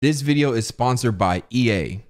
This video is sponsored by EA.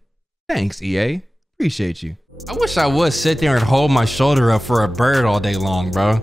Thanks, EA. Appreciate you. I wish I would sit there and hold my shoulder up for a bird all day long, bro.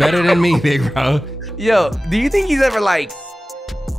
Better than me, big bro. Yo, do you think he's ever like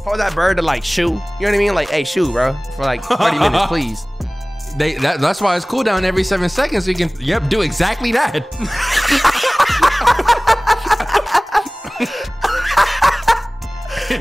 told that bird to like shoot? You know what I mean? Like, hey, shoot, bro, for like 30 minutes, please. They that, that's why it's cool down every seven seconds. So you can yep do exactly that.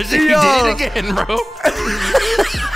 he did it again, bro.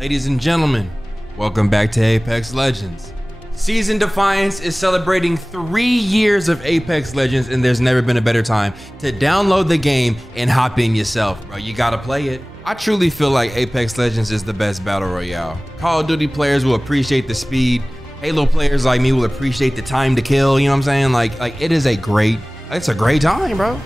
Ladies and gentlemen, welcome back to Apex Legends. Season Defiance is celebrating three years of Apex Legends, and there's never been a better time to download the game and hop in yourself, bro. You gotta play it. I truly feel like Apex Legends is the best battle royale. Call of Duty players will appreciate the speed. Halo players like me will appreciate the time to kill. You know what I'm saying? Like, like it is a great, it's a great time, bro.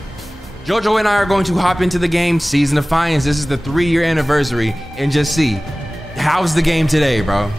Jojo and I are going to hop into the game Season Defiance. This is the three year anniversary, and just see how's the game today, bro.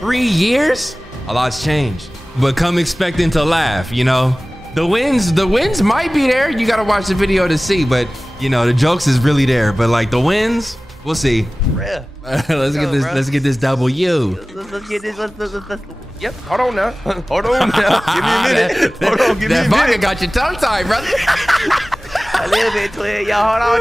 Three years? A lot's changed, but come expecting to laugh. You know, the wins, the wins might be there. You gotta watch the video to see, but you know the jokes is really there. But like the wins, we'll see. Bruh. let's Go, get this. bro. Let's get this W. Let's, let's get this. Let's, let's, let's, let's- Yep. Hold on now. Hold on now. Give me a minute. Hold on. Give me that a vodka minute. got your tongue tied, brother. A little bit, twin. Yo, hold on,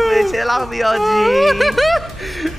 twin. Chill out, me, OG.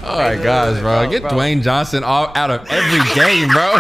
Oh my gosh, bro. Bro, Get bro. Dwayne Johnson all out of every game, bro.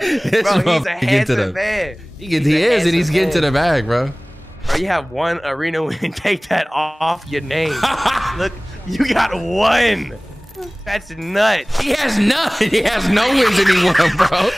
This Bro, he's a handsome the- man. He, get, he is, and he's handsome getting to the bag, bro. Bro, you have one arena win. Take that off your name. Look, you got one. That's nuts. He has none. He has no wins anymore, bro.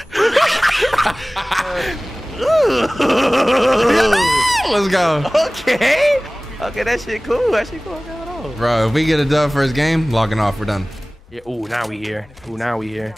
Let's go. Okay. Okay, that shit cool. That shit cool. Okay, hold on. Bro, if we get a dub first game, logging off, we're done. Yeah. Ooh, now we here. Ooh, now we here.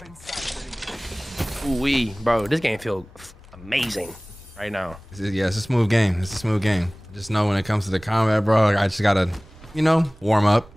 Ooh, we, bro. This game feel amazing right now. This is, yeah, it's a smooth game. It's a smooth game. Just know when it comes to the combat, bro, I just gotta, you know, warm up.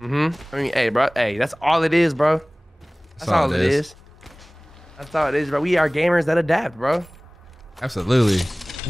Mm-hmm. I mean, hey, bro. Hey, that's all it is, bro. That's, all, it is. That's all it is, bro. We are gamers that adapt, bro. Absolutely.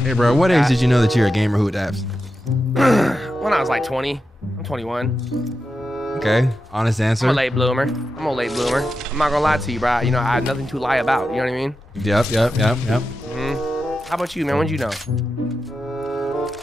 Hey, bro, what age did you know that you're a gamer who adapts? When I was like 20, I'm 21. Okay, honest answer. I'm a late bloomer. I'm a late bloomer. I'm not gonna lie to you, bro. You know, I have nothing to lie about. You know what I mean? Yep, yep, yep, yep. Mm-hmm. How about you, man? When'd you know?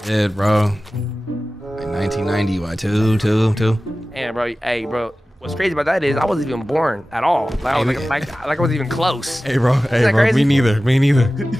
Yeah, bro. Like 1990, what, two, two, two? And bro, hey, bro. What's crazy about that is I wasn't even born at all. Like, I was, like, like, like I wasn't even close. Hey, bro. Hey, bro. crazy? Me neither. Me neither.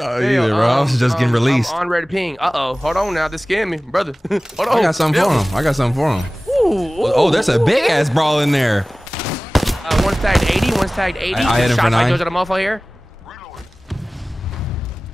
Oh, Hey, either, bro. I was um, just getting um, released. I'm on red ping. Uh oh. Hold on now. This scared me, brother. Hold on. I got something for Feel him. I got something for him. Ooh, ooh, Oh, there's a big ass brawl in there. Uh, one's tagged 80, one's tagged 80. I- I hit him for Shots nine. Jojo the Mofo here.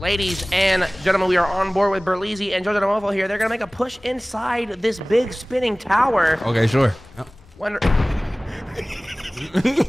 Ladies and gentlemen, we are on board with Berleezy and Jojo Mofo here. They're gonna make a push inside this big spinning tower. Okay, sure. Yep. Wonder.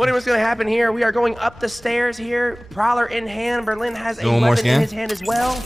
Wondering what's gonna happen here. We are going up the stairs here. Prowler in hand. Berlin has a Doing weapon in his hand as well.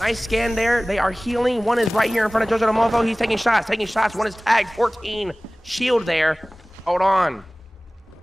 Nice scan there. They are healing. One is right here in front of Jojo Mofo. He's taking shots, taking shots. One is tagged. 14 shield there. Hold on.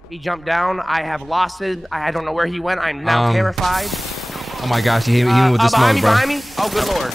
He jumped down. I have lost it. I don't know where he went. I'm now Um, terrified. Oh my gosh, he hit me, hit me Uh, with uh, the behind me, bro. behind me. Oh, good lord.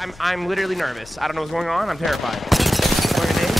I'm, I'm literally nervous. I don't know what's going on. I'm terrified. Throw your name.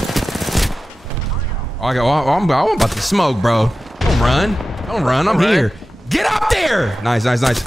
Oh, I got. Oh, I'm, I'm about to smoke, bro. Don't run. Don't run. I'm Don't here. Get up there. Nice, nice, nice.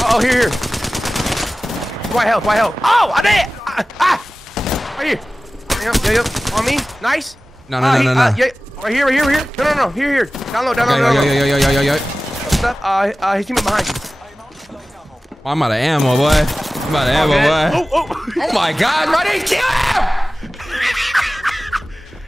Oh, here, here. White help, white help. Oh, I did. Ah, ah. Right here. Yep, yep, yep. On me. Nice. No, no, Uh, no, he- no, uh, no. yeah, right here, right here, right here. No, no, no. Here, here. Down low, down low, down yo, low. yo, yo, yo, yo, yo, yo. Stuff. Uh, uh, his teammate behind you. I'm out of ammo, boy. I'm out of ammo, Okay. boy. Oh, oh. Oh my God, bro, kill him!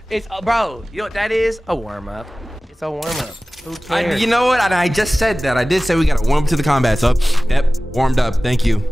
It's, uh, bro, you know what that is? A warm up. It's a warm up. Who I, cares? you know what? And I just said that. I did say we got to warm up to the combat. So, yep, warmed up. Thank you.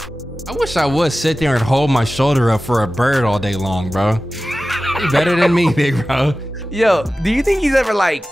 I wish I would sit there and hold my shoulder up for a bird all day long, bro. You better than me, big bro. Yo, do you think he's ever like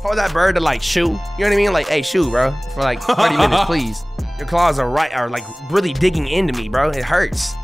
told that bird to like shoot. You know what I mean? Like, hey, shoot, bro, for like 30 minutes, please. Your claws are right, are like really digging into me, bro. It hurts.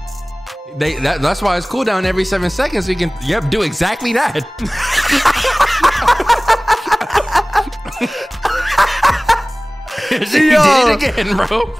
They that, that's why it's cooldown every seven seconds. So you can yep do exactly that. he did it again, bro.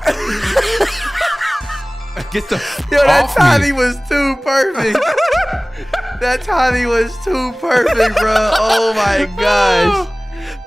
Get the Yo, that timing me. was too perfect. that timing was too perfect, bro. Oh my gosh.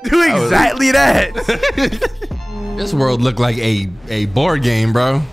Do exactly that. This world looked like a a board game, bro.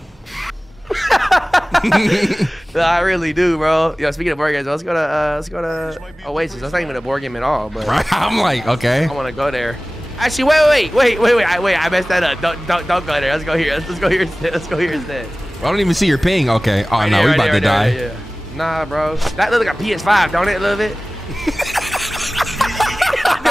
I really do, bro. Yo, speaking of board games, let's go to uh, let's go to Oasis. That's not even a board game at all, but Right? I'm like, okay. I want to go there. Actually, wait, wait, wait, wait, wait, I, wait. I messed that up. Don't, don't, don't go there. Let's go here. Let's, let's go here instead. Let's go here instead. I don't even see your ping. Okay. Oh Right no, there, we right about there, to die. there, yeah. Nah, bro. That look like a PS5, don't it? Little bit.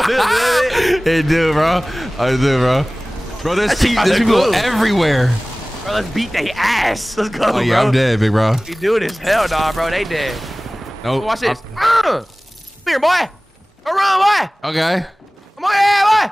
It do, bro. I do, bro. Bro, there's, pe- there's people cool. everywhere. Bro, let's beat their ass. Let's go, Oh yeah, bro. I'm dead, big bro. You do this? Hell no, bro. They dead. Nope. Watch this. I'm- Uh, come here, boy. Don't run, boy. Okay. Come on here, boy.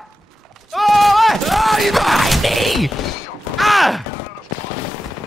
Oh, boy. Oh, you behind me! Ah.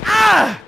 Ah.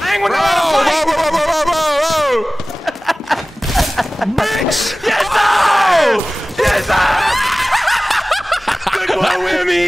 I ain't gonna Bro, bro, bro, bro, bro, bro, bro. Bitch! Yes, sir. Yes, sir. Took one with me.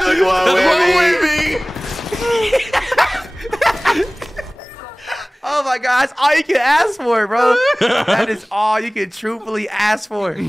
Took one with me. Oh my God, that's all you can ask for, bro. that is all you can truthfully ask for.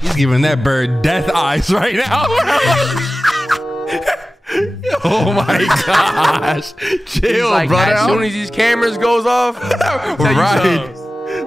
He's giving that bird death eyes right now. oh my gosh. Chill, He's like, brother. as soon as these cameras goes off, I'll tell you right.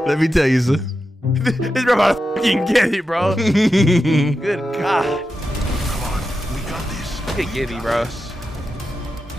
Let me tell you something. this bro about to fucking get it, bro. Good God. Come on, we got this. Good Gibby, bro.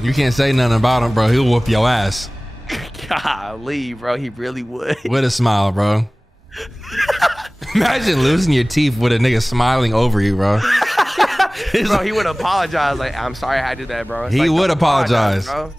You can't say nothing about him, bro. He'll whoop your ass Golly, bro. He really would. with a smile, bro. Imagine losing your teeth with a nigga smiling over you, bro. bro, he would apologize. Like, I'm sorry I did that, bro. It's He like, would don't apologize. bro.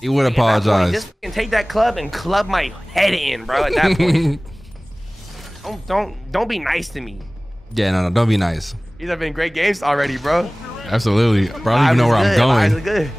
He would that point, apologize. Just take that club and club my head in, bro. At that point, don't don't don't be nice to me. yeah, no, no, don't be nice. These have been great games already, bro. Absolutely, bro. I don't even know where I'm Vibes going.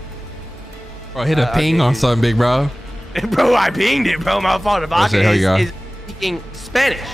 Is. Bro, hit a Uh, ping on something, big bro. bro, I pinged it, bro. My fault. The vodka here you is, is speaking Spanish.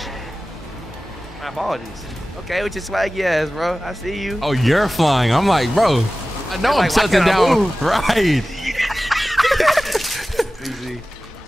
My apologies. Okay, with your swag, yes, bro. I see you. Oh, you're flying. I'm like, bro. I know I'm like, why tilted can't I down. Right. Easy.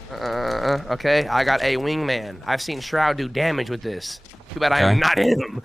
Uh, okay, I got a wingman. I've seen Shroud do damage with this. Too bad I am not him.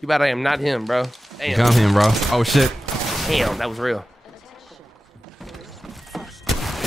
Too bad I am not him, bro. Damn. Come here, bro. Oh shit. Damn, that was real.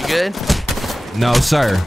Good? No, sir.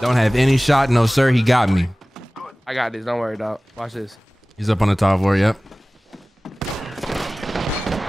Don't have any shot. No, sir. He got me. I got this. Don't worry, dog. Watch this. He's up on the top floor. Yep.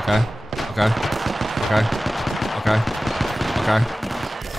Okay. Okay. Okay. Okay. Okay.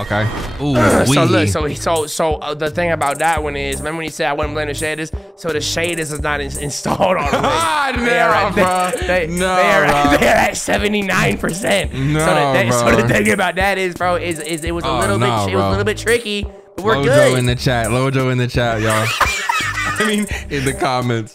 Okay. Ooh, So look, so he- so so uh, the thing about that one is, remember when he said I wouldn't blame the shaders? So the shaders is not in- installed on the rig. Ah, They are at- bro. They, No, they are, bro. they are at seventy nine percent. No, so the, thing- so bro. the thing about that is, bro, is, is it was a Oh, little no, bit, it was a little bit tricky, but we're Lojo good. in the chat. Lojo in the chat, y'all. I mean, in the comments.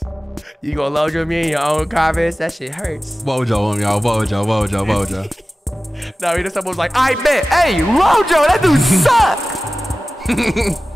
you gonna load your me in your own comments? That shit hurts. Wojo him, y'all. Wojo, Wojo, Wojo. No, he just someone was like, I bet, hey, Lojo, that dude suck.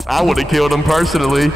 I would have killed him personally.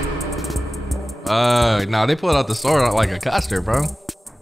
Uh, nah, they pulled out the sword like a caster, bro.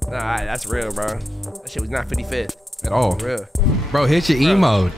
Nah, that's real, bro. That shit was not 55th. At all. Real. Bro, hit your E mode.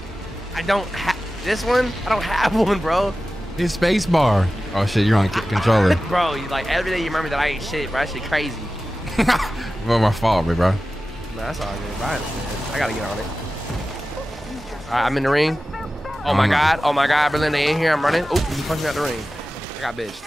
I don't have this one. I don't have one, bro. Hit space bar. Oh shit, you're on controller. Bro, you- like every day you remember that I ain't shit, bro. That shit crazy. bro, my fault, bro. Nah, that's all good. bro. I. I gotta get on it. All right, I'm in the ring. Oh my Um, god. Oh my god, Berlin, they in here. I'm running. Oh, you punched me out the ring. I got bitch.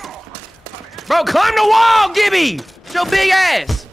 Bro, climb the wall, Gibby. It's your big ass.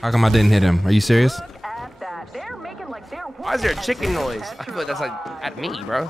How come I didn't hit him? Are you serious? at that. They're making like they're Why is there a chicken noise? I feel like that's like at me, bro.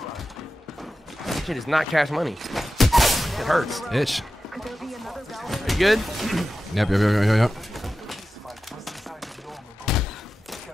That Shit is not cash money. It hurts. Bitch. Are you good? Yep, yep, yep, yep, yep.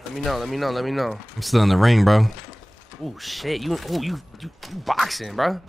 Let me know. Let me know. Let me know. I'm still in the ring, bro. Ooh, shit. You, ooh, you, you, you boxing, bro.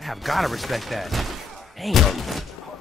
I have gotta respect that. Damn.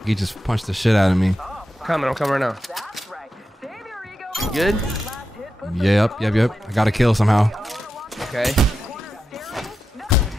He just punched the shit out of me. Coming. I'm coming right now. that's right. good? Yep, yep, yep. I got a kill somehow. Okay.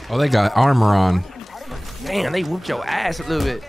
Oh, they got armor on. Damn, they whooped your ass a little bit.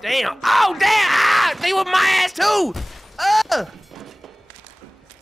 Damn. Oh, damn. Ah, they whooped my ass too. Uh.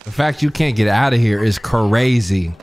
The fact you can't get out of here is crazy.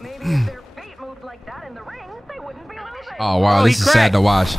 Maybe if their feet moved like that in the ring, they wouldn't be losing. Oh wow, Oh, this he is sad to watch.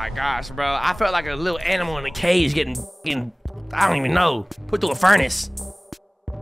My gosh, bro. I felt like a little animal in a cage getting, getting I don't even know, put through a furnace.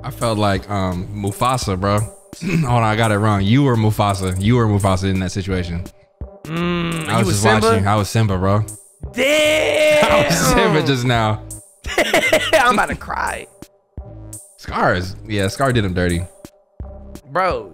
I felt like um Mufasa, bro. Hold on, I got it wrong. You were Mufasa. You were Mufasa in that situation. Mm, I was just Simba? watching. I was Simba, bro. Damn. I was Simba just now. I'm about to cry. Scars. Yeah, Scar did him dirty. Bro,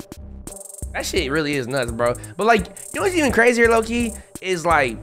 that shit really is nuts, bro. But like, you know what's even crazier, Loki? is like,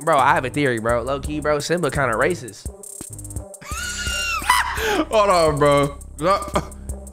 bro, I have a theory, bro. Low key, bro, Simba kind of racist. Hold on, bro.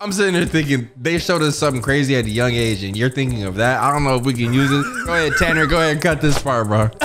I'm sitting there thinking they showed us something crazy at a young age, and you're thinking of that. I don't know if we can use it. Go ahead, Tanner. Go ahead and cut this part, bro.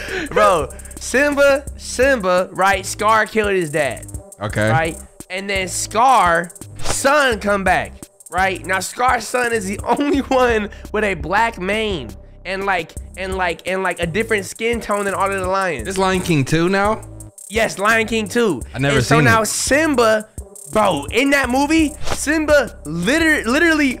Bro, Simba, Simba, right? Scar killed his dad, Okay. right? And then Scar, son, come back, right? Now Scar's son is the only one with a black mane and like and like and like a different skin tone than all of the lions. This Lion King 2 now? Yes, Lion King 2. I never and so now it. Simba, bro, in that movie, Simba liter- literally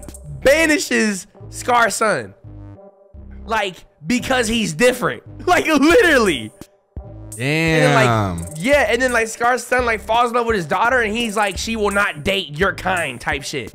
banishes Scar's son. Like, because he's different. Like, literally. And then, Damn. like, yeah, and then, like, Scar's son, like, falls in love with his daughter, and he's like, she will not date your kind type shit.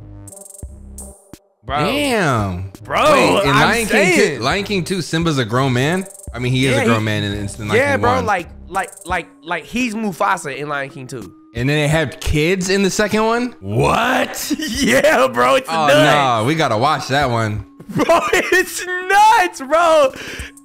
Bro. Damn. Bro, Wait, in I'm Lion King, 2. Lion King 2, Simba's a grown man? I mean, he is Yeah, a grown he- man in, in, Lion Yeah, King bro, 1. like, like, like, like, he's Mufasa in Lion King 2. and then they have kids in the second one? What? yeah, bro, it's Oh, nuts. no. We got to watch that one. Bro, it's nuts, bro.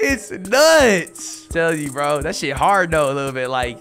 It's nuts. Tell you, bro. That shit hard though, a little bit. Like,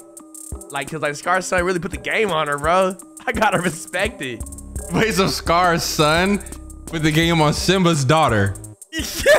like, cause like Scar's son really put the game on her, bro. I gotta respect it. Wait, so Scar's son put the game on Simba's daughter. Yes, bro.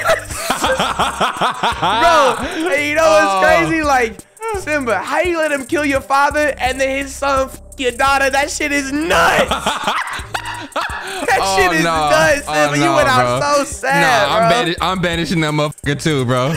You know what's Oh. crazy? Like, Simba, how you let him kill your father and then his son f- your daughter? That shit is nuts. that Oh, shit is no. nuts, Oh, Simba. you no, went out bro. so sad, Nah, I'm, I'm banishing that motherfucker too, bro.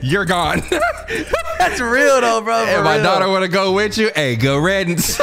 You're gone. That's real though, bro. if my real. daughter want to go with you, hey, go riddance.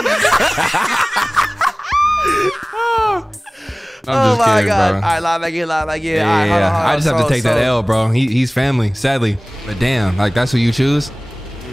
I'm Oh just my kidding, god. bro. All right, lie back in, lie back in. Yeah, right, hold on, hold I on. just have to So- take that so- L, bro. He, he's family, sadly. But damn, like that's who you choose.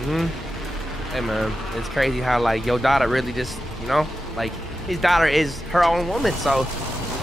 Mhm. Hey man, it's crazy how like your daughter really just, you know, like his daughter is her own woman. So,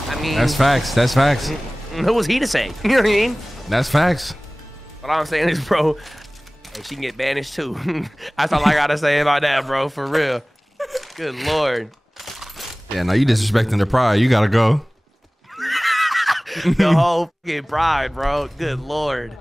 I mean, That's facts. That's facts. who was he to say? You know what I mean? That's facts. What I'm saying is, bro, hey, she can get banished too. That's all I gotta say about that, bro. For real. Good lord. Yeah, now you disrespecting the pride. You gotta go. The whole fucking bride, bro. Good lord.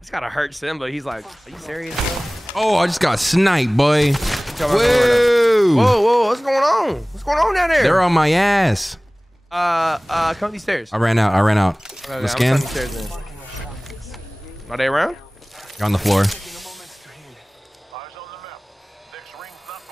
It's gotta hurt Simba. He's like, are you serious, bro? Oh, I just got sniped, boy. Come on, come on. Whoa. Whoa, whoa, what's going on? What's going on down there? They're on my ass. uh, uh, come these stairs. I ran out. I ran out. Okay, The scan. coming upstairs then. Are they around? You're on the floor.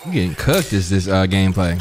I'm getting cooked. Is this uh, gameplay?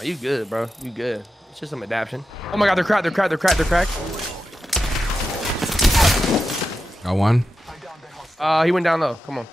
Oh, you good, bro. You good. It's just some adaptation. Oh my god, they're cracked, they're cracked, they're cracked, they're cracked. Got one. Uh, he went down low. Come on.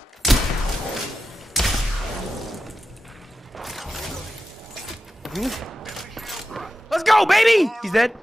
Let's go, baby! He's dead.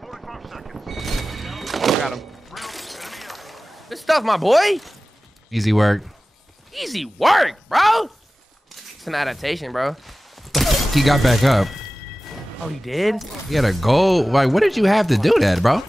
Got him. Good stuff, my boy. Easy work. Easy work, bro. It's an adaptation, bro. He got back up. Oh, he did? He had a goal. Like, what did you have to do that, bro?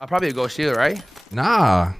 I'll probably go shield, right? Nah.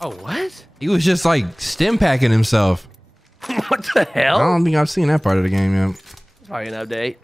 Oh, what? He was just like stim packing himself. what the hell? I don't think I've seen that part of the game yet. Probably an update.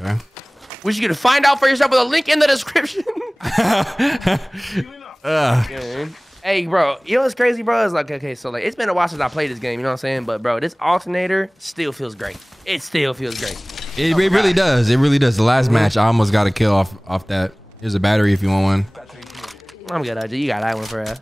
Okay. Which you can find out for yourself with a link in the description. Yeah. Hey, bro, you know what's crazy, bro? It's like, okay, so like, it's been a while since I played this game, you know what I'm saying? But, bro, this alternator still feels great. It still feels great. It, it really does. It really does. The last match, I almost got a kill off off that. Here's a battery if you want one. I'm good, IJ. You got that one for that.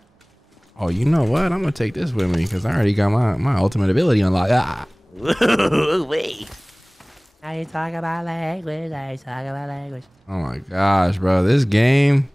Oh, you know what? I'm gonna take this with me because I already got my my ultimate ability unlocked. Ah. Wait. Now you talk about language. Now you talk about language. Oh my gosh, bro. This game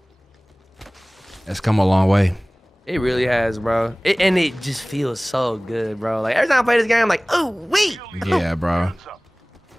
has come a long way. It really has, bro. It, and it just feels so good, bro. Like every time I play this game, I'm like, oh wait. Yeah, bro.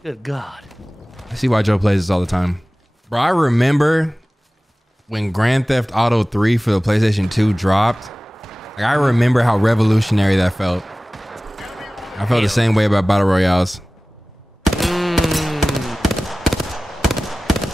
Good God. I see why Joe plays this all the time. Bro, I remember when Grand Theft Auto 3 for the PlayStation 2 dropped. Like, I remember how revolutionary that felt. I felt the same way about Battle Royales.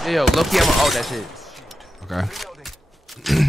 Yo, yo, Loki, I'm oh that shit. Okay.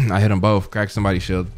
I hit them both. Crack somebody's shield.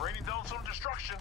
Raining down some destruction.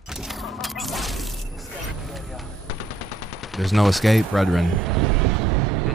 There's no escape, brethren.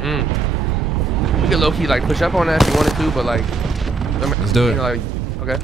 You could low key like push up on that if you wanted to, but like, Let's do it. Know, like, okay.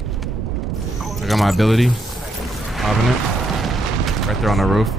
I got my ability. Popping it. Right there on the roof.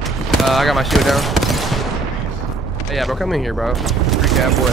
Uh, I got my shield down. Hey, yeah, bro, come in here, bro. Freak cat boy.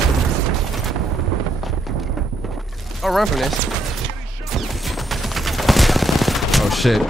Oh, run from this. Oh shit.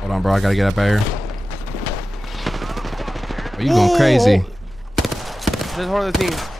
Hold on, bro. I gotta get up out here. Oh, you going crazy. This is one of the teams.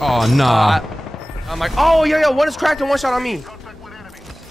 Oh, nah. I'm like, oh, yo, yo, one is cracked and one shot on me.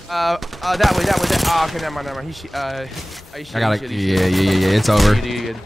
Uh, uh, that way, that way, that. Oh, okay, never mind, never mind. He, sh- uh, I gotta. should, Yeah, yeah, yeah, yeah. It's over. You do, you good.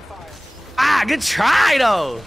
Ah, good try though.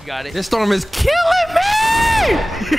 You got it. This storm is killing me.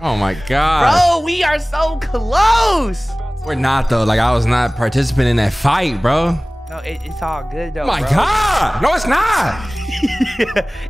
oh my god. Bro, we are so close. We're not though. Like I was not participating in that fight, bro. No, it, it's all good though. Oh my bro. god. No, it's not.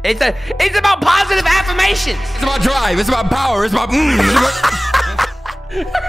It's a, it's about positive affirmations. It's about drive. It's about power. It's about. Mm, it's about-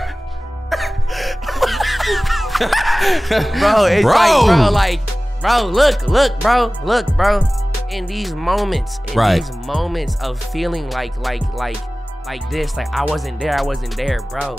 bro. It's Bro. like, bro, like, bro, look, look, bro, look, bro. In these moments, in Right. these moments of feeling like, like, like, like this, like I wasn't there, I wasn't there, bro.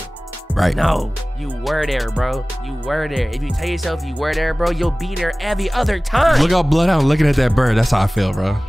Right. No, you were there, bro. You were there. If you tell yourself you were there, bro, you'll be there every other time. Look how blood out looking at that bird. That's how I feel, bro.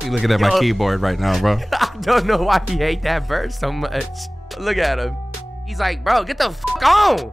Be looking at my keyboard right now, bro. I don't know why he hate that bird so much. Look at him. He's like, bro, get the fuck on.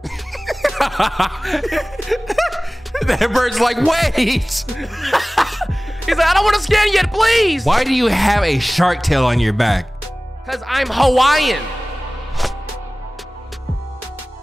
that bird's like, wait. He's like, I don't want to scan yet, please. Why do you have a shark tail on your back? Cause I'm Hawaiian.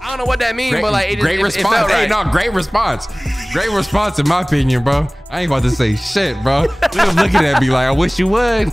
I don't know what that means, Great, but like, it, great it, response. It felt hey, right. no, great response. Great response, in my opinion, bro. I ain't about to say shit, bro. Look at him looking at me like, I wish you would.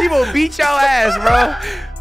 He will beat your ass, bro.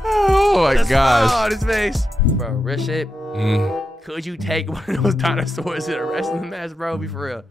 Oh my gosh. Oh, his face. Bro, real shit. Mm. Could you take one of those dinosaurs to the wrestling match, bro? Be for real.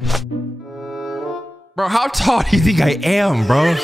Bro, how tall do you think I am, bro?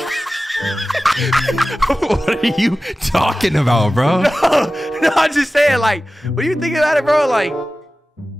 what are you talking about, bro? no, no, I'm just saying, like, when you think about it, bro, like,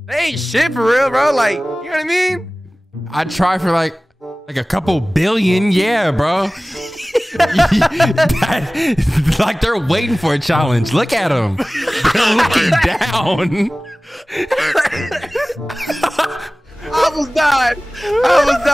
they ain't shit for real, bro. Like, you know what I mean? I'd try for like like a couple billion, yeah, bro. That- like they're waiting for a challenge. Look at them. They're looking down. I almost died. I almost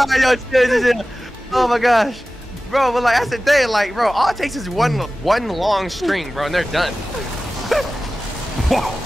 died, yo. Oh my gosh. Bro, but like that's the thing, like, bro, all it takes is one one long string, bro, and they're done.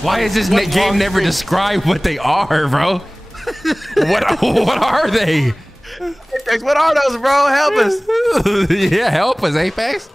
Why is this What game never string? describe what they are, bro? what what are they? Apex, what are those, bro? Help us. yeah, help us, Apex.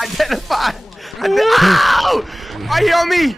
Identify. Ide- Ow! Right here on me.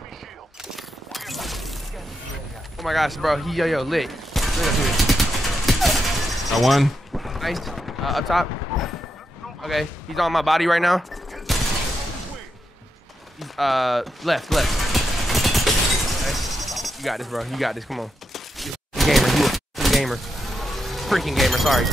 Oh my gosh, bro. He yo yo lit. Lit up here. I won. Nice. Uh, up top. Okay, he's on my body right now. He's uh left, left. Okay. You got this, bro. You got this. Come on. You a gamer. You a gamer. Freaking gamer. Sorry.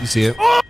You see it? Oh!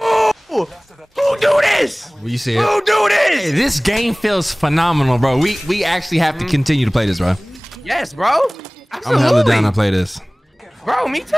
Oh! Who do this? You see it. Who it? do Hey, this? this game feels phenomenal, bro. We we actually have to continue to play this, bro. Yes, bro. Absolutely. I'm Absolutely. hella down to play this. Bro, me too.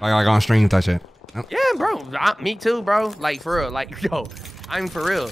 Like like on stream type shit. Oh, Yeah, bro. I, me too, bro. Like for real. Like yo, I'm for real.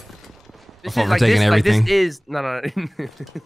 This I'm is like this. overtaking Like this is no, no.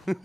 no.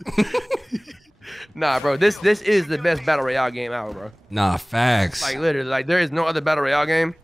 nah, bro. This this is the best battle royale game out, bro. Nah, facts. Like literally, like there is no other battle royale game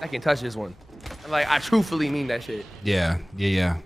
that can touch this one. Like I truthfully mean that shit. Yeah, yeah, yeah.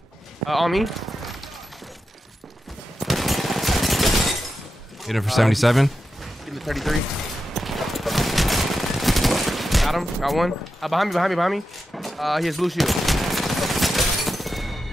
Uh, on me. Hit him for 77. Give me 33. Got him. Got one. Uh, behind me, behind me, behind me. Uh, he has blue shield.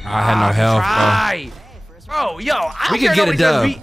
I had no health, bro. Try. Bro, yo, I We don't could get a dub. we-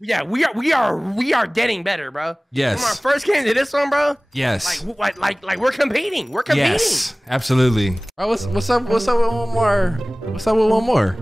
yeah, we are, we are, we are getting better, bro. Yes. From our first game to this one, bro. Yes. Like, like, like, like we're competing. We're competing. Yes, absolutely. Bro, what's what's up? What's up with one more? What's up with one more?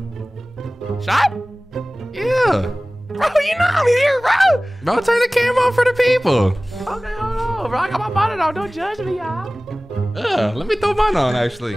Shot? Yeah, Bro, you know I'm here, bro. bro, turn the camera on for the people. Okay, hold on, bro. I got my bonnet on. Don't judge me, y'all. Yeah, let me throw mine on actually.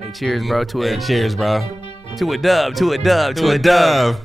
Hey, cheers, bro. To Hey, a cheers, bro. to a dub. To a dub. To, To a, a dub.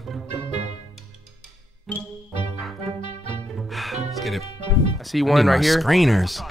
Let's get it. I see one need right here. Screeners.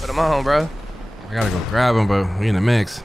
Put him on, bro. I gotta go grab them, but we in the mix.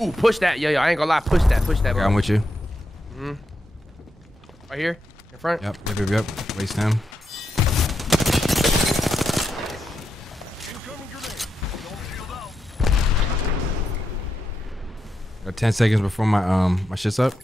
Ooh, push that, yo, yo. I ain't gonna lie. Push that. Push that, Okay, bro. I'm with you. Right here, in front. Yep, yep, yep, yep. Waste him. Got 10 seconds before my um my shit's up.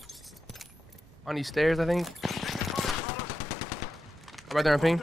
On these stairs, I think. Right there on ping.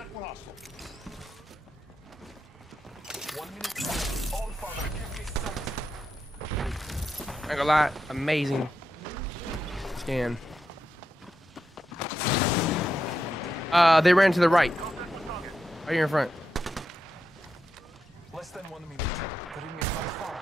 I ain't gonna lie, amazing scan. Uh, they ran to the right. Right here in front. Less than one minute. The is not far.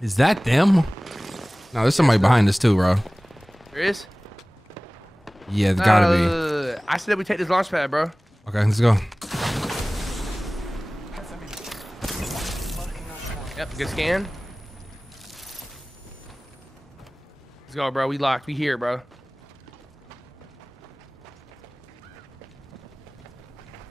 Is that them? No, there's somebody behind us too, bro. There is. Yeah, it's gotta be. Uh, I said we take this launch pad, bro. Okay, let's go. Yep, good scan. Let's go, bro. We locked. We here, bro.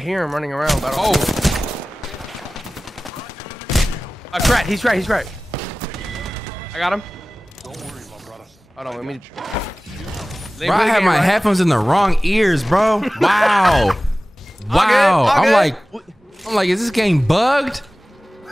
Hear him running around. But I Oh, don't see him. Uh, crack. He's cracked. He's cracked. I got him. Don't worry, my brother. Hold on. Let me. bro, I have my headphones in the wrong ears, bro. Wow. wow. all I'm good. like, I'm like, is this game bugged?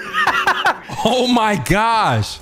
oh my gosh.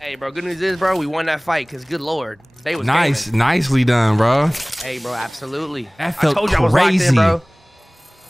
Hey, bro. Good news is, bro, we won that fight. Cause good lord, they was Nice, gaming. nicely done, bro. Hey, bro. Absolutely. That felt I told you I was locked crazy. in, bro.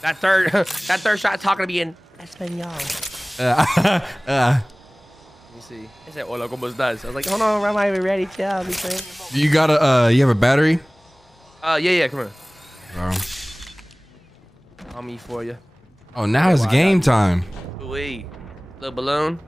That third, that third shot talking to me in Espanol. Uh, Let me see. He said, "Hola, cómo estás?" I was like, "Hold on, I'm not even ready. Chill, me friend." you got a, uh, you have a battery? Uh, yeah, yeah. Come here. Bro. On me for you. Oh, now it's game time. Ooh-wee. Little balloon.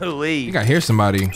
Ooh-wee. I think I hear somebody.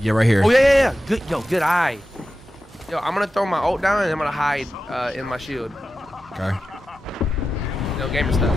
Yeah, right here. Oh yeah, yeah, yeah. Good, yo, good eye. Yo, I'm gonna throw my ult down and I'm gonna hide uh, in my shield. Okay. No gamer stuff.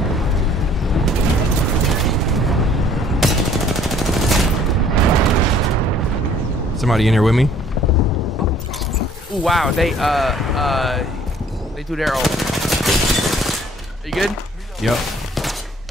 Somebody in here with me? Ooh, wow. They uh uh they threw their ult. Are you good? Yep.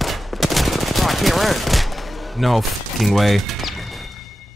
Oh, I can't run. No fucking way.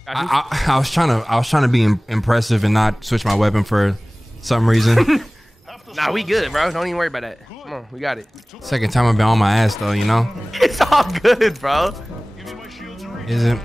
I, I, I was trying to I was trying to be impressive and not switch my weapon for some reason. nah, we good, bro. Don't even worry about that. Come on, we got it. Second time I've been on my ass though, you know? It's all good, bro. Give me my shields and Is it?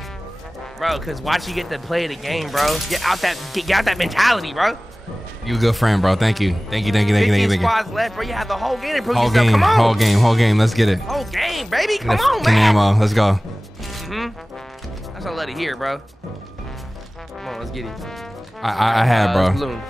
Bro, cause watch you get to play the game, bro. Get out that get, out that mentality, bro. You a good friend, bro. Thank you. Thank you, thank you, thank you, thank you, thank you. squads left, bro. You have the whole game to prove Whole yourself. game, Come on. whole game, whole game. Let's get it. Whole game, baby. Come on, man. ammo. Let's go. Hmm. That's what I let it hear, bro. Come on, let's get it. I I, I had, Uh, bro. This balloon.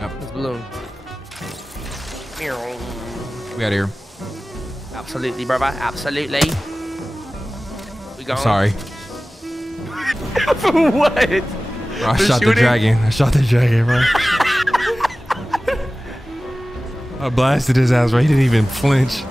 Yep. This balloon. Meow. We out here. Absolutely, brother. Absolutely. We going. Sorry. what? Bro, I For shot the dragon. I shot the dragon, bro. I blasted his ass, bro. He didn't even flinch.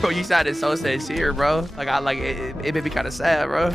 Bro, you sounded so sincere, bro. Like I like it. It, it made me kind of sad, bro.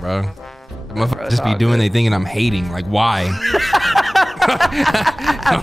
bro. Motherfuckers just be doing good. they thinking I'm hating. Like, why?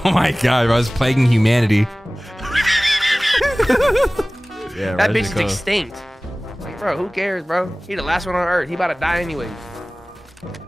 oh my god, bro. I was plaguing humanity. Yeah, That bitch is extinct. Like, bro, who cares, bro? He the last one on Earth. He about to die anyways.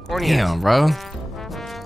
Corny. Damn, bro.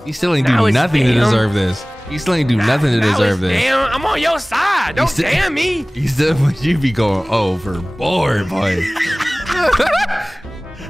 You still ain't Now it's nothing to deserve this. You still ain't do nothing to deserve was- this. Damn, I'm on your side. Don't still- damn me. You still, you be going overboard, boy.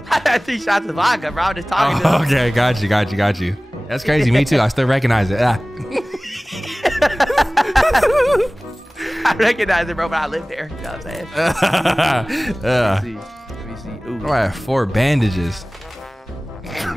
I had three shots of vodka, bro. I'm just talking to Oh, okay, got you, got you, got you. That's crazy. Me too. I still recognize it. Ah. I recognize it, bro, but I live there. You know what I'm saying? Uh, Let me see. Let me see. Ooh. I have four bandages.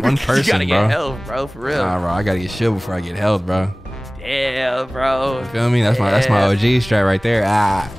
One person, you gotta bro. get help, bro, for real. Nah, bro, I gotta get shit before I get held, bro. Damn, bro. You Feel me? That's my that's my Yeah. OG strap right there. Ah,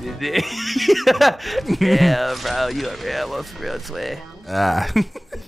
Damn, bro. You a real one for real, twin. ah.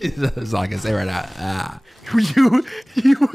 That's all I can say right now. Ah. You, you,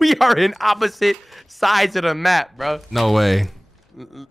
we are in opposite sides of the map, bro. No way.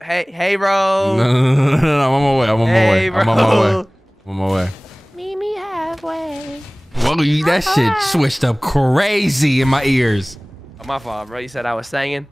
Hey, hey, bro. No, no, no, no, no, I'm on my way. I'm on my Hey, way. I'm on my way. I'm on my way. Meet me halfway. Whoa, you, that shit switched up crazy in my ears. Oh, my fault, bro. You said I was singing.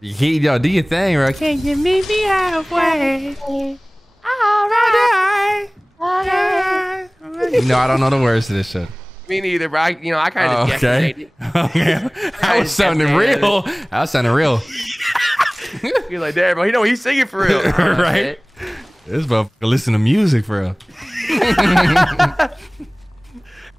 You keep, yo, do your thing, bro. Can you meet me halfway? Alright. You know, I don't know the words to this shit. Me neither, bro. I, you know, I kind of Oh, of okay. okay. That was sounding real. That was sounding real. You're like, damn, bro. You know he's singing for real, Right. This motherfucker listen to music for real.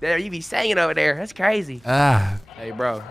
Damn, you be singing over there. That's crazy. Ah. Hey, bro.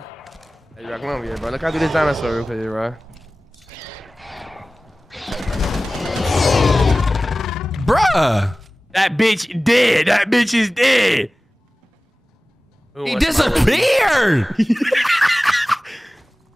Hey, bro, come over here, bro. Look how I do this dinosaur real quick, bro. Bruh. That bitch dead. That bitch is dead. Who He disappeared.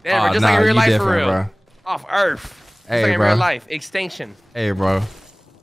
Damn, Oh, just nah, like in real life for different, real. bro. Off Earth. Just Hey, like in bro. real life. Extinction. Hey, bro.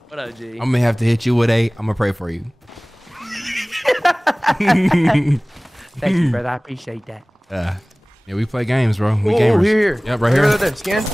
What up, G? I'm gonna have to hit you with a. I'm gonna pray for you. Thank you, brother. I appreciate that. Uh, yeah, we play games, bro. We Oh, gamers. here, here. Yep, right Here, here. right there. Scan.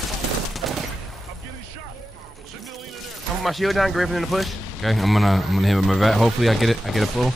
I'm put my shield down. Griffin in the push. Okay, I'm gonna I'm gonna hit with my vet. Hopefully, I get it. I get a pull.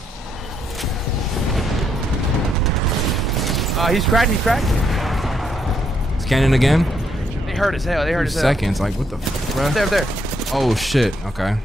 Uh, he's cracked. He's cracked. Scanning again. Hurt as hell. They hurt Two as hell. seconds. Like what the, fuck, bro? There, there. Oh shit. Okay.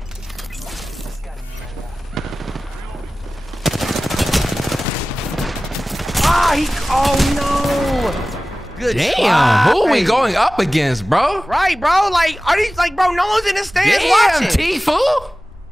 Ah, he. Oh no. Good Damn. try. Who are we going up against, bro? Right, bro. Like, are these like, bro? No one's in the stands Damn, watching. T fool.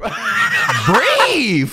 Breathe.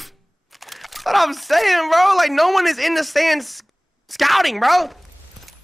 That's what I'm saying, bro. Like, no one is in the stands scouting, bro.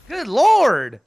Good lord.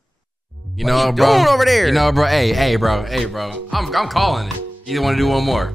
You What know, you bro. doing over there? You know, bro. Hey, hey, bro. Hey, bro. I'm I'm calling it. You want to do one more?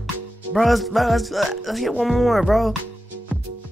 Bro, let's, bro, let's, uh, let's get one more, bro.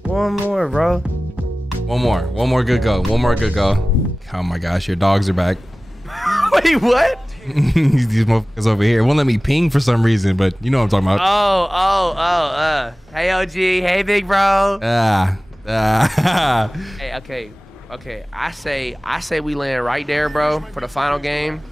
One more, bro. One more. One more good go. One more good go. Oh my gosh, your dogs are back. Wait, what? These motherfuckers over here won't let me ping for some reason, but you know what I'm talking about. Oh, oh, oh, uh. Hey, OG. Hey, big bro. Ah, ah. Hey, okay, okay. I say, I say we land right there, bro, for the final game.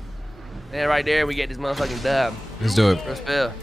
Land right there, we get this motherfucking dub. Let's do it. Real spell.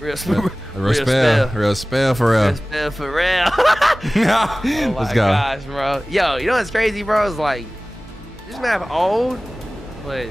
Real spell. Real spell. Real spell for real. Real spell for real. oh my Let's go. gosh, bro. Yo, you know what's crazy, bro? It's like this map old, but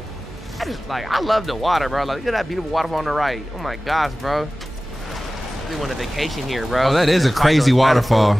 I just like I love the water, bro. Like look at that beautiful waterfall on the right. Oh my gosh, bro. I really want a vacation here, bro. Oh, that is a crazy waterfall.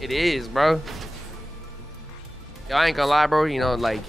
It is, bro. Yo, I ain't gonna lie, bro. You know, like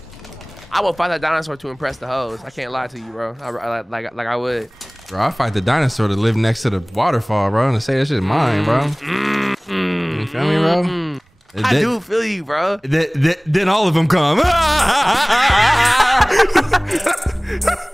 I will fight that dinosaur to impress the hoes. I can't lie to you, bro. I, I- like like I would. Bro, I fight the dinosaur to live next to the waterfall, bro, and to say that shit mine, bro. You feel me, bro? Mm, I Then- do feel you, bro. Then, then, then all of them come.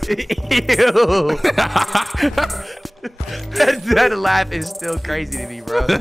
Ew. that, that laugh is still crazy to me, bro.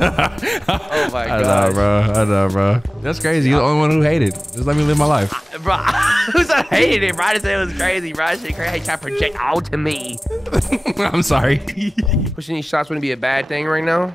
Oh my god. I know, bro. I know, bro. That's crazy. You're the only one who hated. Just let me live my life. bro. Who's that hated it, bro? I just said it was crazy, bro. That shit crazy. Trying to project all to me. I'm sorry. Pushing these shots wouldn't be a bad thing right now.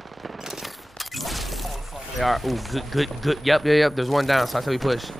They are. Ooh, good, good, good. Yep, yep, yep. There's one down, so I said we push.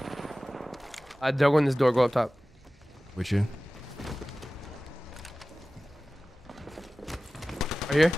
Uh, don't go in this door. Go up top. With you. Right here.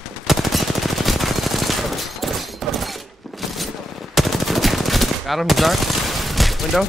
Got him. He's knocked. Window.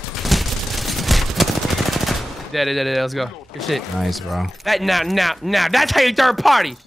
Dead, dead, dead. Let's go. Good shit. Nice, bro. That now, now, now. That's how you third party.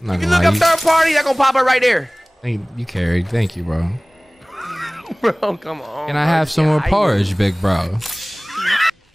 Not You gonna look lie. up third party. That gonna pop up right there. thank- you carried. Thank you, bro. Bro, come on. Can I bro. have some more Yeah, porridge, big bro?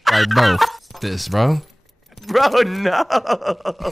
like, bro, this, bro. bro, no.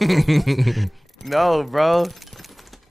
no, bro.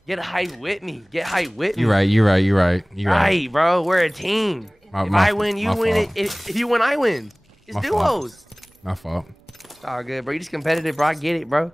Get hype with me. Get hype with me. You're right. You're right. You're right. You're right. Right, bro. We're a team. My- if my- I win, you win. fault. It, if you win, I win. It's My fault. duos. My fault. It's all good, bro. You just competitive, bro. I get it, bro.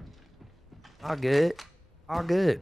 All good. All good.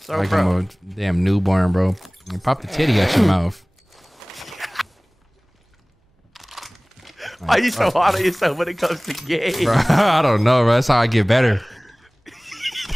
So, Like bro. I'm a damn newborn, bro. You pop the titty out your mouth. Why you so uh, hard on yourself when it comes to games? Bro, I don't know, bro. That's how I get better.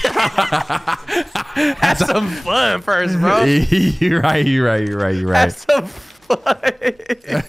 Have some fun first, bro. you're right. You're right. You're right. You're Have right. some fun.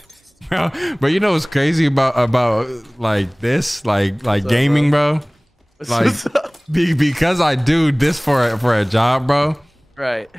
Bro, but you know what's crazy about about like this, like like gaming, bro. Like What's be, because I do this for a, for a job, bro. right.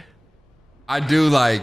I do like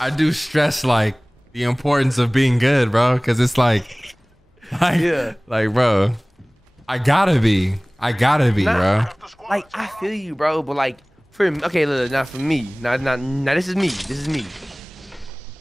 I do stress like the importance of being good, bro. Cause it's like, like, Yeah. like, bro, I gotta be, I gotta be, Nah. bro. Like I feel you, bro, but like for me okay, look, not for me. Not not now. This is me. This is me.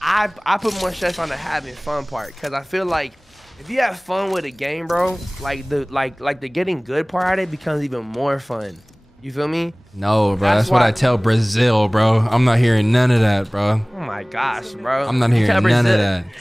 I I put more stress on the having fun part because I feel like if you have fun with a game, bro, like the like like the getting good part of it becomes even more fun. You feel me? No, bro, That's that's, what why- I tell Brazil, bro. I'm not hearing none of that, bro. Oh my gosh, bro. I'm not hearing tell none of that.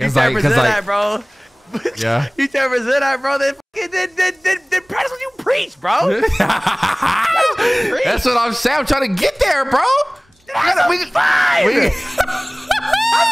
You Cause tell like, Brazil cause that, bro. Yeah. you tell Brazil that, bro. Then then then then, then practice what you preach, bro. that's what I'm saying. I'm trying to get there, bro. That's we- fine. we- That's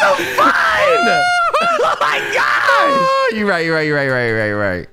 so fine. oh my gosh. Oh, you right, You're right, you right, you right, you right, you right.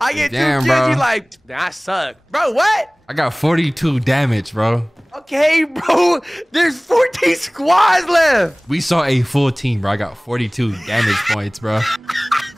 I get Damn, two kids, bro. you like, nah, I suck. Bro, what? I got 42 damage, bro. Okay, bro. There's 14 squads left. We saw a full team, bro. I got 42 damage points, bro.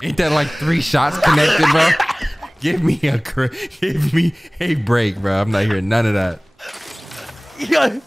Ain't that like three shots connected, bro? Give me a give me a break, bro. I'm not hearing none of that. Yo,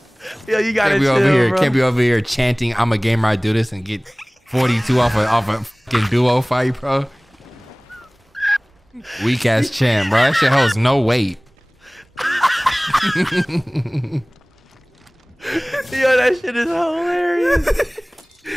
yo you gotta Can't be chill, over here. bro. Can't be over here chanting. I'm a gamer. I do this and get 42 off a off a fucking duo fight, bro. Weak ass champ, bro. That shit holds no weight. Yo, that shit is hilarious.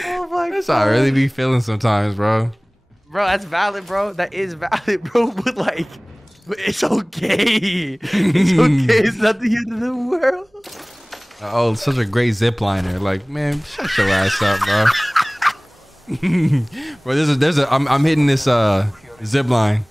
oh my That's god. how I really be feeling sometimes, bro. Bro, that's valid, bro. That is valid, bro. But like, it's okay. It's okay. It's not the end of the world. Oh, such a great zip liner. Like, man, shut your ass up, bro. bro, there's a, there's a, I'm, I'm hitting this uh zip line.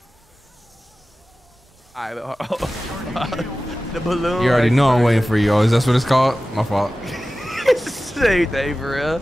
All right, the balloon. You already know I'm waiting for you. Oh, is that what it's called? My fault. Same thing for real.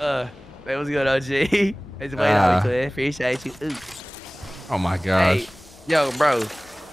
Uh, that was good, OG. It's way Ah. out, Cliff. Appreciate you. Ooh. Oh my gosh. Hey, yo, bro.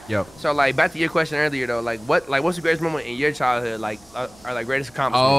Yep. So like, back to your question earlier though, like, what, like, what's the greatest moment in your childhood, like, uh, or like greatest accomplishment?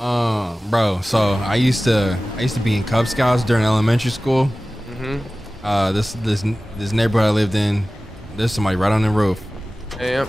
Oh, um, bro. So I used to, I used to be in Cub Scouts during elementary school. Mm-hmm. Uh, this, this, this neighborhood I lived in. There's somebody right on the roof. Yep.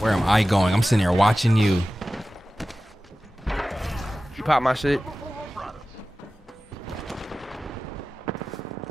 Where am I going? I'm sitting here watching you. You pop my shit.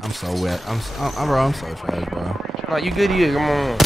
I'm so wet. I'm, I'm, I'm- bro. I'm so trash, bro. No, you good? You good. Come on.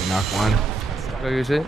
We knock one. Go your shit.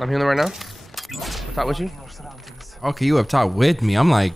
I'm healing right now. Talk with you. Okay, you up top with me. I'm like,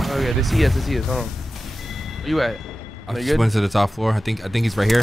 Oh yeah, they see us. They see us. Hold on. Where you at? I you just good? went to the top floor. I think I think he's right here.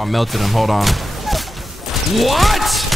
I melted him. Hold on. What?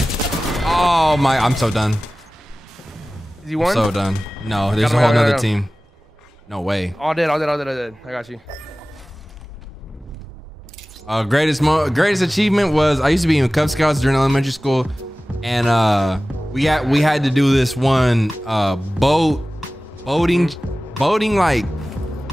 Oh my! I'm so done. Is he one? So done. No, there's a whole got him, nother got him. team. No way. all dead. All dead. All dead. All dead. I got you. Uh, greatest mo- greatest achievement was I used to be in Cub Scouts during elementary school, and uh, we had we had to do this one uh, boat boating boating like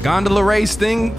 gondola race thing.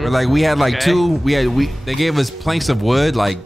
Where like we had like Okay. two we had we they gave us planks of wood like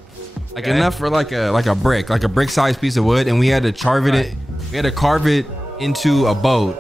like Okay. enough for like a like a brick like a brick sized piece of wood and we had to carve it we had to carve it into a boat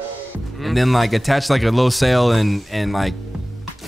and then like attach like a little sail and and like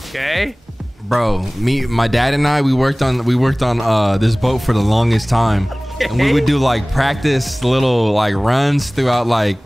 Okay. bro me my dad and i we worked on we worked on uh this boat for the longest time and we would do like practice little like runs throughout like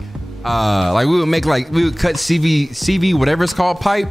uh like we would make like we would cut cv cv whatever it's called pipe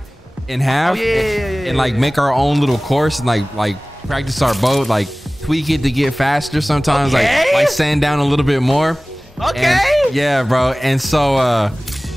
in half Oh, yeah, and, yeah, yeah, and, like make our own little course and like like practice our boat like tweak it to get faster sometimes Okay. like like sand down a little bit more Okay. and- yeah, bro. And so uh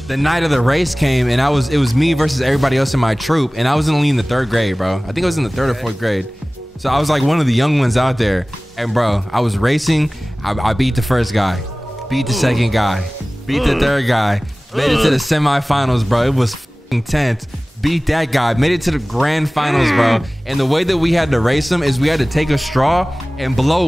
the night of the race came, and I was it was me versus everybody else in my troop, and I was only in the third grade, bro. I think I was in the third or fourth grade. So I was like one of the young ones out there, and bro, I was racing. I, I beat the first guy, beat the second guy, beat the third guy, made it to the semifinals, bro. It was f***ing tense. Beat that guy, made it to the grand finals, bro. And the way that we had to race him is we had to take a straw and blow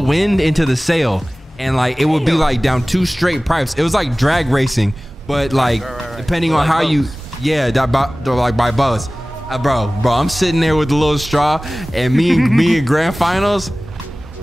wind into the sail, and like it would be like down two straight pipes. It was like drag racing, but like depending on Like how you, yeah, that by, like by buzz. Uh, bro, bro, I'm sitting there with the little straw, and me me in grand finals,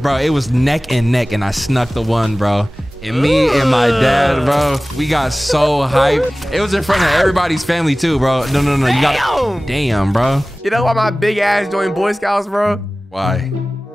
bro, it was neck and neck, and I snuck the one, bro. And me and my dad, bro, we got so hyped. It was in front of everybody's family too, bro. No, no, no, you got, Damn. damn, bro. You know why my big ass joined Boy Scouts, bro? Why?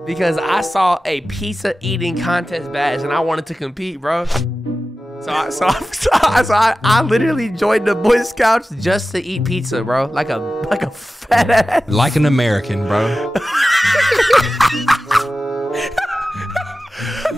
Because I saw a pizza eating contest badge and I wanted to compete, bro. So I, so, I, so, I, so I, I literally joined the Boy Scouts just to eat pizza, bro. Like a like a fat ass. Like an American, bro.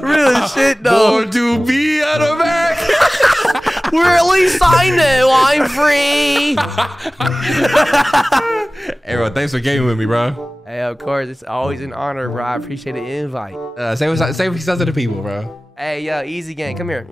Real shit though. Born to be an American. We're at least I know I'm free. Hey, bro, thanks for gaming with me, bro. hey, of course, it's always an honor, bro. I appreciate the invite. Uh, say what's say what's up to the people, bro. Hey, yo, Eezy Gang, come here.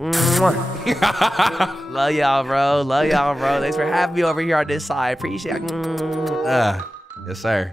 Love y'all, bro. Love y'all, bro. Thanks for having me over here on this side. Appreciate it. Uh, yes, sir.